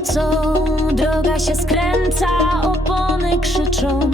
Nocą. Droga się skręca, opony krzyczą,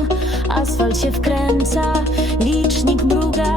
asfalt się wkręca, licznik mruga,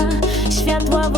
światła w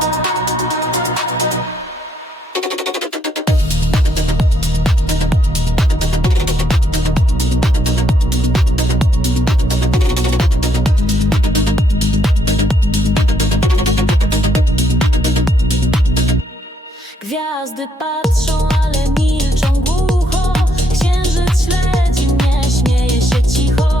Gwiazdy patrzą, ale milczą głucho. Księżyc śledzi mnie, śmieje się cicho.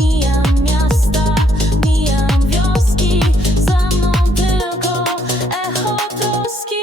Mijam miasta, mijam wioski, za mną tylko echo troski.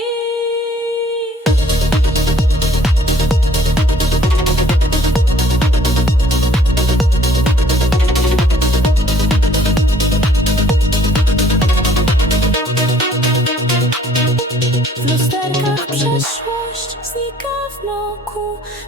W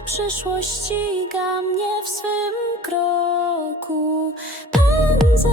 przyszłość ściga mnie w swym kroku. Pędzę,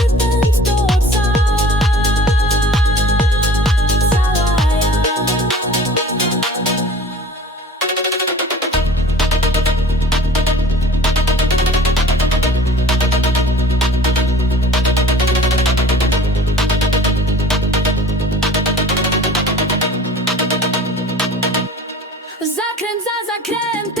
krem